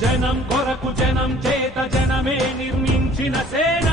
జనం కొరకు జనం చేత జనమే నిర్మించిన సేన.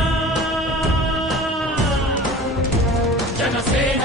జనసేన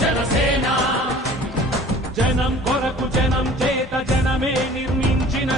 జనసేన. జనం కొరకు జనం చేత జనమే నిర్మించిన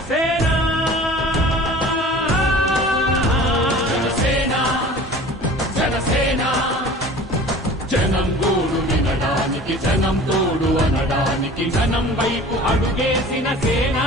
జనం గోడు వినడానికి జనం తోడు అనడానికి జనం వైపు అడుగేసిన సేన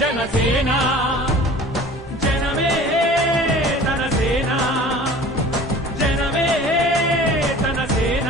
జనసేన జనమే తన సేన జనమే తన సేన.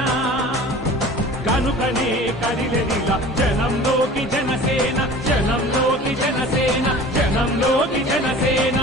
కనుకనే కదిలెదిలా జనంలోకి జనసేన జనంలోకి జనసేన జనంలోకి జనసేన.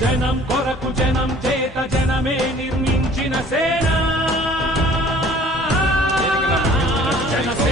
జనం కొరకు జనం చేత జనమే నిర్మి సేన జనసేన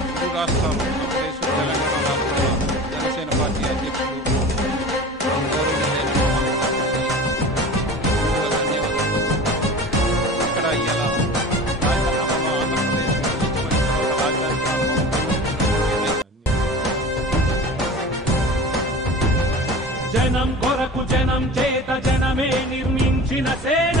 జనం కొరకు జనం చేత జనమే నిర్మించిన సేన.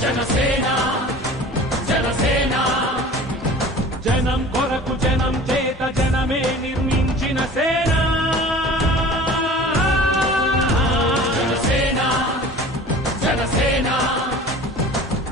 జనసేన జనసేన. జనం కొరకు జనం చేత జనమే నిర్మించిన సేన. జనసేన జనసేన.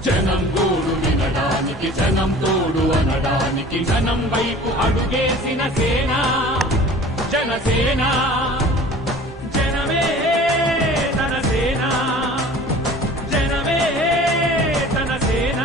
జనం గోడు వినడానికి జనం తోడు అనడానికి జనం వైపు అడుగేసిన సేనా. జనసేన జనమే తన సేన జనమే తన సేన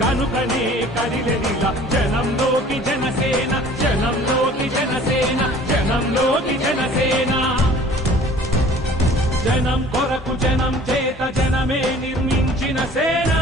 కనుకనే కదిలెదిలా జనంలోకి జనసేన జనంలోకి జనసేన జనంలోకి జనసేన. జనం కొరకు జనం చేత జనమే నిర్మించిన సేనా.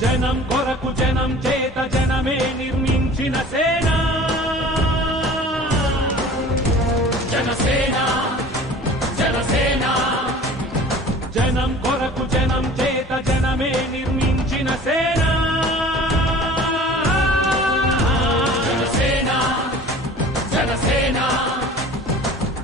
జనం కొరకు జనం చేత జనమే నిర్మించిన సేన. జనసేన జనసేన. జనం కొరకు జనం చేత జనమే నిర్మించిన సేన. జనసేన జనసేన.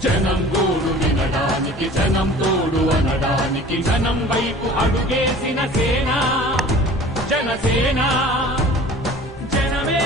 జనం గోడు వినడానికి జనం తోడు అనడానికి జనం వైపు అడుగేసిన సేన. జనసేన జనమే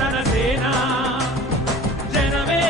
తన సేన. జనమే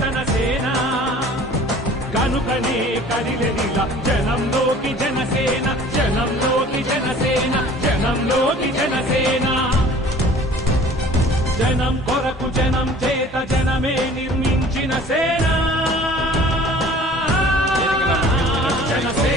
తన సేన. కనుకనే కదిలెదిలా జనంలోకి జనసేన జనమే నిర్మించిన సేన. జనసేన.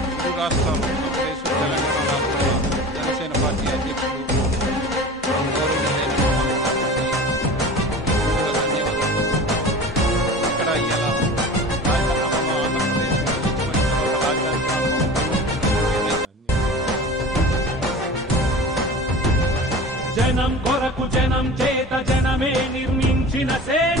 నిర్మించిన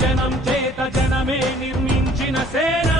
జనం చేత జనమే నిర్మించిన సేన.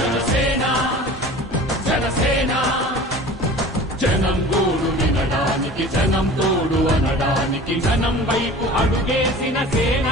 జనసేన జనసేన. జనం గోడు వినడానికి జనం తోడు అనడానికి జనం వైపు అడుగేసిన సేన.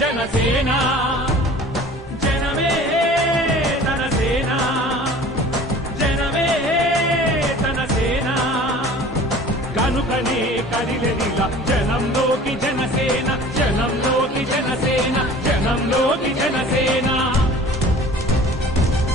జనసేనా కనుకనే కదిలెదిల జనంలోకి జనసేన జనంలోకి జనసేన జనంలోకి జనసేన.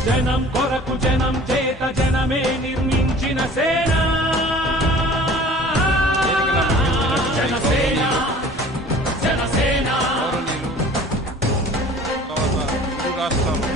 జనం కొరకు జనం చేత జనమే నిర్మించిన సేన. జనసేన జనసేన. గౌరవనీయులు రాష్ట్రాలు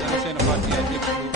జనసేన పార్టీ అధ్యక్షుడు